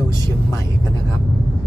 ที่ยวเชียงใหม่กันนะครับ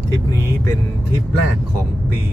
ทริปนี้เป็นทริปแรกของปี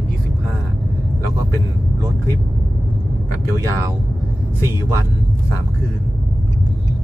2025 แล้วก็เป็นรถทริปแบบยาวๆ 4 วัน 3 คืน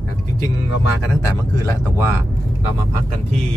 นะจริงๆ เรามากันตั้งแต่เมื่อคืนแล้ว แต่ว่าเรามาพักกันที่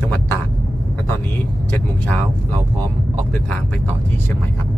จังหวัดตากและตอนนี้7โมงเช้าเราพร้อมออกเดินทางไปต่อที่เชียงใหม่ครับ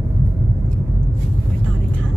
ไปต่อเลยค่ะ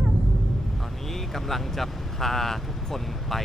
ตอนนี้กำลังจะพาทุกคนไป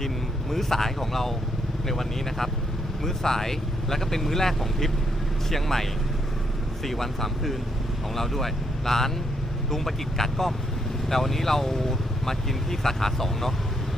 กินมื้อสายของเราในวันนี้นะครับ มื้อสาย แล้วก็เป็นมื้อแรกของทริปเชียงใหม่ 4 วัน 3 คืนของเราด้วย ร้านลุงประกิจกัดก้อม แต่วันนี้เรามากินที่สาขา 2 เนาะ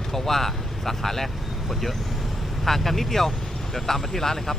เพราะว่าสาขาแรกคนเยอะห่างกันนิดเดียว เดี๋ยวตามไปที่ร้านเลยครับ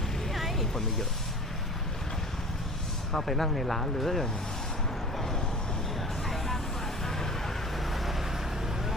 คนไม่เยอะ เข้าไปนั่งในร้านเลย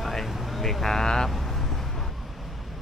ไปเลยครับ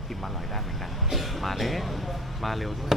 กินมาอร่อยได้เหมือนกัน มาเลยมาเร็วด้วย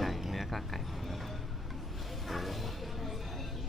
ไก่เนื้อกาไก่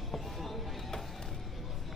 โอ้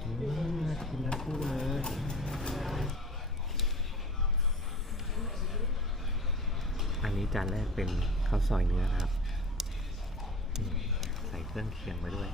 อืมน่ากินทั้งคู่เลยอันนี้จานแรกเป็นข้าวซอยเนื้อนะครับอืมใส่เครื่องเคียงไปด้วย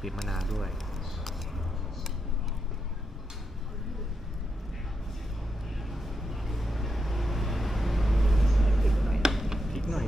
ปิดมะนาวด้วย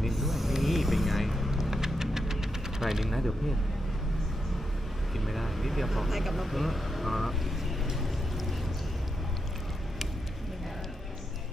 พริกหน่อยนึงด้วย นี่เป็นไงใส่นึงนะเดี๋ยวเผ็ดกินไม่ได้นิดเดียวพอใส่กับเราเอออ๋อ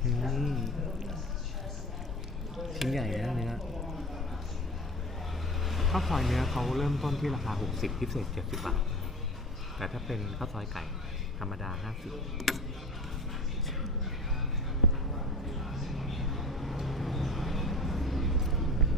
อืมชิ้นใหญ่นะเนื้อข้าวซอยเนื้อเขาเริ่มต้นที่ราคา 60 พิเศษ 70 บาท แต่ถ้าเป็นข้าวซอยไก่ธรรมดา 50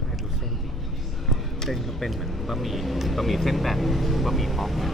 ให้ดูเส้นดิ เส้นก็เป็นเหมือนบะหมี่บะหมี่เส้นแบบบะหมี่ปอกแบบ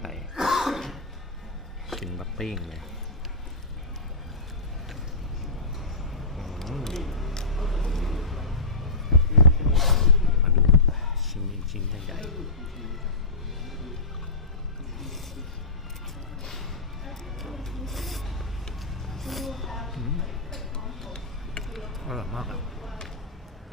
ไปชิ้นบะปิ้งเลย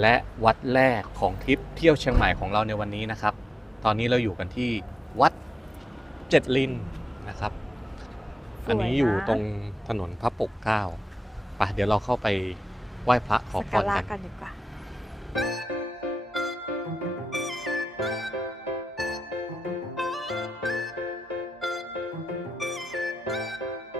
และวัดแรกของทริปเที่ยวเชียงใหม่ของเราในวันนี้นะครับ ตอนนี้เราอยู่กันที่วัดเจ็ดลินนะครับ อันนี้อยู่ตรงถนนพระปกเกล้าไปเดี๋ยวเราเข้าไปไหว้พระขอพรกันกันดีกว่า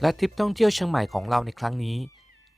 และทริปท่องเที่ยวเชียงใหม่ของเราในครั้งนี้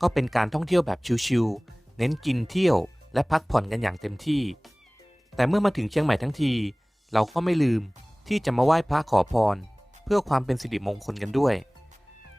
ก็เป็นการท่องเที่ยวแบบชิลๆเน้นกินเที่ยวและพักผ่อนกันอย่างเต็มที่ แต่เมื่อมาถึงเชียงใหม่ทั้งที เราก็ไม่ลืมที่จะมาไหว้พระขอพร เพื่อความเป็นสิริมงคลกันด้วย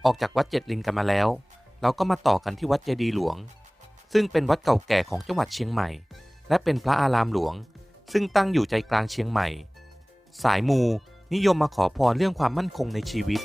ออกจากวัดเจ็ดลินกันมาแล้ว เราก็มาต่อกันที่วัดเจดีหลวง ซึ่งเป็นวัดเก่าแก่ของจังหวัดเชียงใหม่ และเป็นพระอารามหลวง ซึ่งตั้งอยู่ใจกลางเชียงใหม่ สายมูนิยมมาขอพรเรื่องความมั่นคงในชีวิต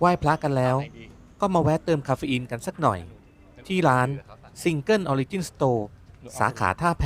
ไหว้พระกันแล้ว ก็มาแวะเติมคาเฟอีนกันสักหน่อย ที่ร้าน Single Origin Store สาขาท่าแพ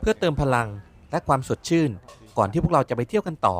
เพื่อเติมพลังและความสดชื่น ก่อนที่พวกเราจะไปเที่ยวกันต่อ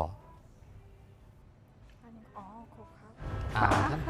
อ๋อโคกครับอ่าท่าน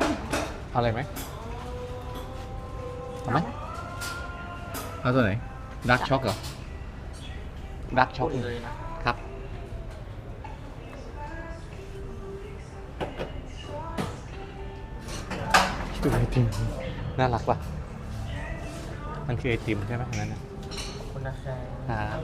เอาอะไรไหมเอาไหมเอาตัวไหนดักช็อกเหรอดักช็อกเลยนะ ครับคือไอติมน่ารักว่ะมันคือไอติมใช่ไหมอันนั้นนะคุณนะครับครับ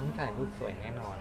นี่ถ่ายรูปสวยแน่นอน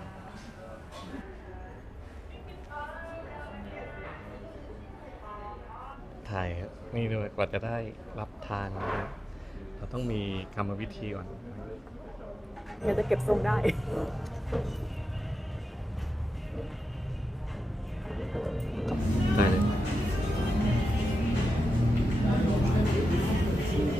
ถ่ายครับนี่ด้วยกว่าจะได้รับทานนะเราต้องมีกรรมวิธีก่อน เดี๋ยวจะเก็บทรงได้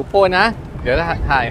ถูกโปรยนะ เดี๋ยวถ่าย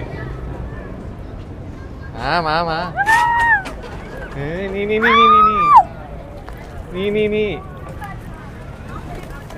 มามามาเฮ้ยนี่นี่นี่นี่นี่นี่นี่นี่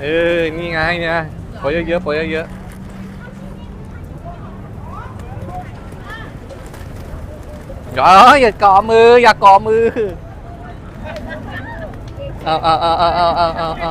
เออ นี่ไงเนี่ยโปรยเยอะๆโปรยเยอะๆอย่าอย่าก่อมือ อย่าก่อมือเอาเอาเอาเอาเอาเอาเอา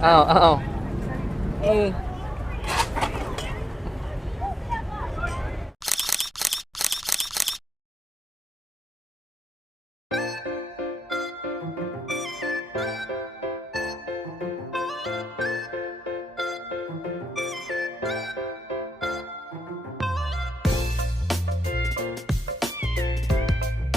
เอาเอา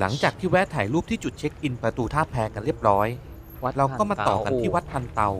หลังจากที่แวะถ่ายรูปที่จุดเช็คอินประตูท่าแพกันเรียบร้อยเราก็มาต่อกันที่วัดพันเตา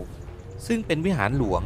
ซึ่งเป็นวิหารหลวง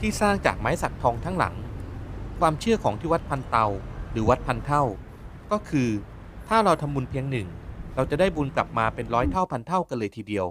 ที่สร้างจากไม้สักทองทั้งหลัง ความเชื่อของที่วัดพันเตา หรือวัดพันเท่า ก็คือ ถ้าเราทำบุญเพียงหนึ่ง เราจะได้บุญกลับมาเป็นร้อยเท่าพันเท่ากันเลยทีเดียว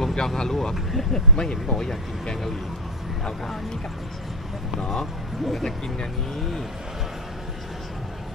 ลงลงจำทารู้เหรอไม่เห็นบอกว่าอยากกินแกงกะหรี่เอาครับเอานี่กับเนาะก็จะกินกันนี้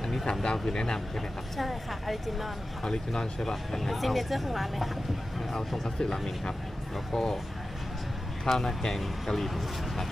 อันนี้สามดาวคือแนะนำใช่ไหมครับใช่ค่ะออริจินอลค่ะออริจินอลใช่ป่ะงั้นซิงเอาเกิลเจอร์ของร้านเลยค่ะงั้นเอาทงคัตสึราเมงครับ แล้วก็ข้าวหน้าแกงกะหรี่ผัด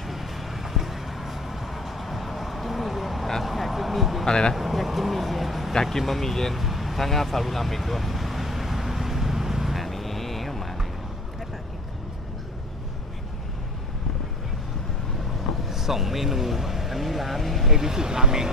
กินหมี่เย็นนะอยากกินหมี่เย็นอะไรนะอยากกินหมี่เย็นอยากกินบะหมี่เย็นถ้างาซารุราเมงด้วย อันนี้เข้ามาเลย ให้ปากกิน สอ งเมนู อันนี้ร้านเอบิสึราเมง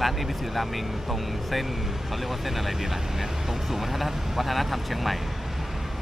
ร้านเอบิสึราเมงตรงเส้นเขาเรียกว่าเส้นอะไรดีล่ะตรงเนี้ยตรงศูนย์วัฒนธรรมวัฒนธรรมเชียงใหม่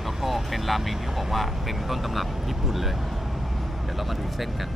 แล้วก็เป็นราเมงที่เขาบอกว่าเป็นต้นตำรับญี่ปุ่นเลย เดี๋ยวเรามาดูเส้นกัน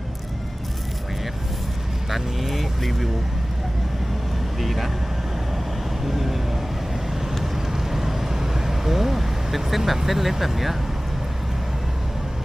เวฟร้านนี้รีวิวดีนะนี่โอ้เป็นเส้นแบบเส้นเล็กแบบเนี้ย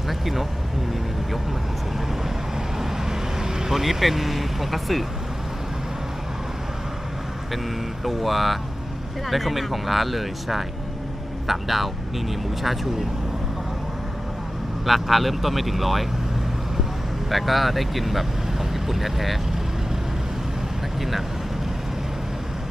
น่ากินเนาะนี่นี่นี่ยกมาสูงๆให้ดู ตัวนี้เป็นทงคัตสึเป็นตัวได้คอมเมนต์ของร้านเลยใช่สามดาว นี่นี่หมูชาชู ราคาเริ่มต้นไม่ถึงร้อย แต่ก็ได้กินแบบของญี่ปุ่นแท้ๆน่ากินอะ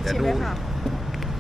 เดี๋ยวชิมดูเลยค่ะ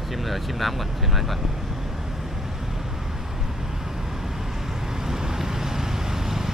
ชิมเลยชิมน้ำก่อน ชิมน้ำก่อน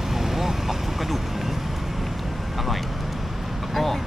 โอ้โหบอกทุกกระดูกหมูอร่อย แล้วก็ อะ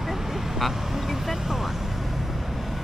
ฮะ กินเส้นก่อน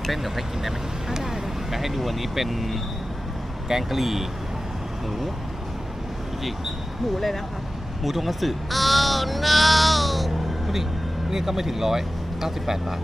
เส้นเดี๋ยวให้กินได้ไหมอะได้เลยไปให้ดูอันนี้เป็นแกงกะหรี่หมูจริงหมูเลยนะคะหมูทงคัตสึ oh no ดูดิ นี่ก็ไม่ถึงร้อยเก้าสิบแปดบาท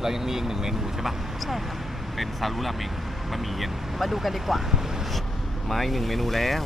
เรายังมีอีกหนึ่งเมนูใช่ปะใช่ค่ะ เป็นซารุราเมงบะหมี่เย็น มาดูกันดีกว่า มาอีกหนึ่งเมนูแล้ว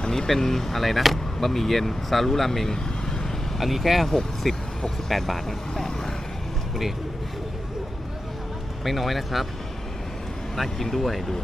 อันนี้เป็นอะไรนะ บะหมี่เย็นซารุราเมง อันนี้แค่หกสิบหกสิบแปดบาทนะแปด ดูดิไม่น้อยนะครับ น่ากินด้วยดู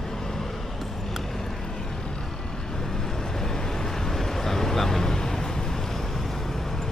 ซารุราเมง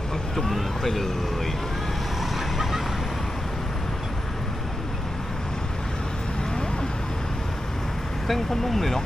ต้องจุ่มเข้าไปเลยเส้นข้นนุ่มเลยเนาะ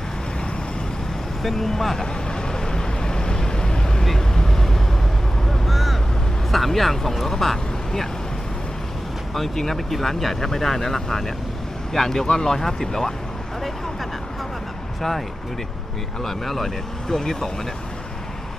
เส้นนุ่มมากอะดูดิสามอย่างสองร้อยกว่าบาทเนี่ย เอาจริงๆนะไปกินร้านใหญ่แทบไม่ได้นะราคาเนี้ยอย่างเดียวก็ร้อยห้าสิบแล้วอะเราได้เท่ากันอะเท่ากันแบบใช่ดูดินี่อร่อยไม่อร่อยเนี่ยช่วงที่สองแล้วเนี่ย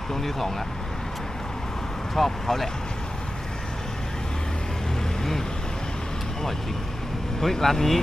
ช่วงที่สองแล้วชอบเขาแหละอืมอร่อยจริงเฮ้ยร้านนี้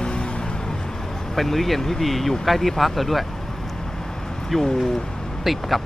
เป็นมื้อเย็นที่ดีอยู่ใกล้ที่พักเราด้วย อยู่ติดกับ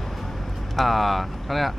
อ่าเขาเรียกว่า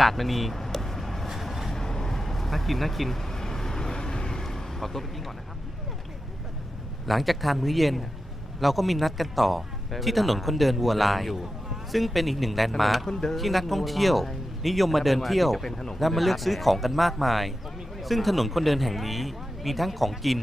กาดมณีน่ากินน่ากินขอ ตัวไปกินก่อนนะครับ หลังจากทานมื้อเย็น เราก็มีนัดกันต่อที่ถนนคนเดินวัวลาย ซึ่งเป็นอีกหนึ่งแลนด์มาร์คที่นักท่องเที่ยว นิยมมาเดินเที่ยว และมาเลือกซื้อของกันมากมาย ซึ่งถนนคนเดินแห่งนี้มีทั้งของกิน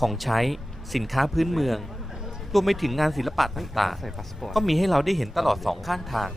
ของใช้สินค้าพื้นเมืองรวมไปถึงงานศิลปะต่างใส่พาสปอร์ตๆก็มีให้เราได้เห็นตลอดสองข้างทาง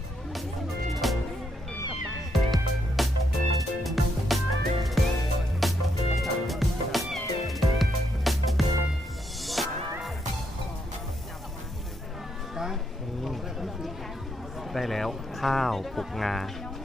แล้ว ข้าวปลูกงา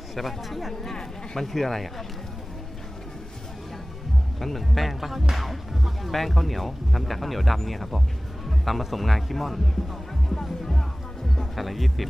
ใช่ปะมันคืออะไรอะ มันเหมือนแป้งปะข้าวเหนียวแป้งข้าวเหนียวทำจากข้าวเหนียวดำเนี่ยครับบอกตามผสมงาขี้ม่อนแต่ละยี่สิบ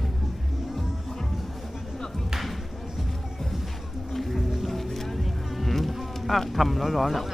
ถ้าทำร้อนๆอะ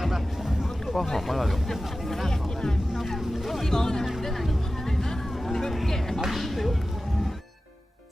ก็หอมอร่อยอยู่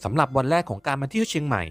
สำหรับวันแรกของการมาเที่ยวเชียงใหม่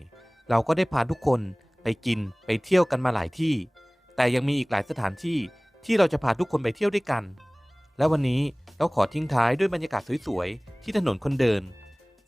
เราก็ได้พาทุกคนไปกินไปเที่ยวกันมาหลายที่ แต่ยังมีอีกหลายสถานที่ที่เราจะพาทุกคนไปเที่ยวด้วยกัน และวันนี้เราขอทิ้งท้ายด้วยบรรยากาศสวยๆ ที่ถนนคนเดิน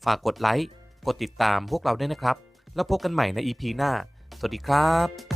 ฝากกดไลค์ กดติดตามพวกเราด้วยนะครับ แล้วพบกันใหม่ใน EP หน้า สวัสดีครับ